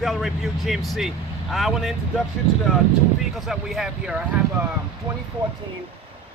Delray Buick GMC. I want to introduce you to the two vehicles that we have here. I have a 2014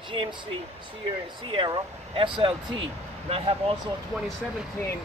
GMC Sierra, Sierra SLT, and I have also a 2017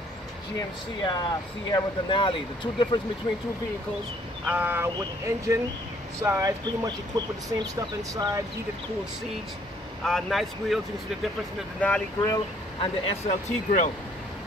GMC uh, Sierra Denali. The two difference between two vehicles uh, with engine size, pretty much equipped with the same stuff inside, heated cooled seats, uh, nice wheels. You can see the difference in the Denali grill and the SLT grill.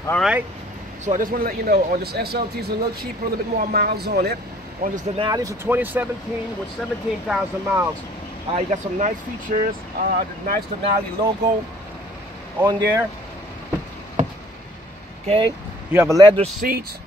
All right. So I just want to let you know on this SLT is a little cheaper, a little bit more miles on it. On this Denali, it's a 2017 with 17,000 miles. Uh, you got some nice features, uh, the nice Denali logo on there. Okay, you have a leather seat,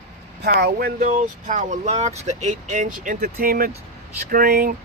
power windows, power locks, the 8-inch entertainment screen.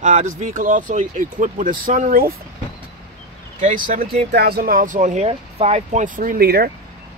Uh, this vehicle also equipped with a sunroof. Okay, 17,000 miles on here, 5.3 liter.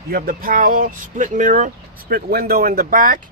You have the power, split mirror, split window in the back.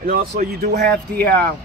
And also you do have the uh,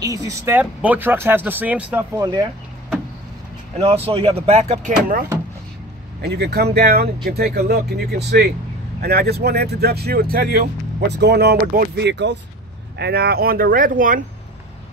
easy step. Both trucks has the same stuff on there. And also you have the backup camera. And you can come down, you can take a look and you can see. And I just want to introduce you and tell you what's going on with both vehicles. And uh, on the red one,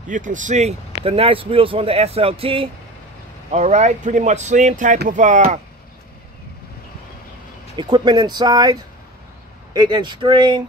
you can see the nice wheels on the SLT. All right, pretty much same type of uh, equipment inside. 8 inch screen,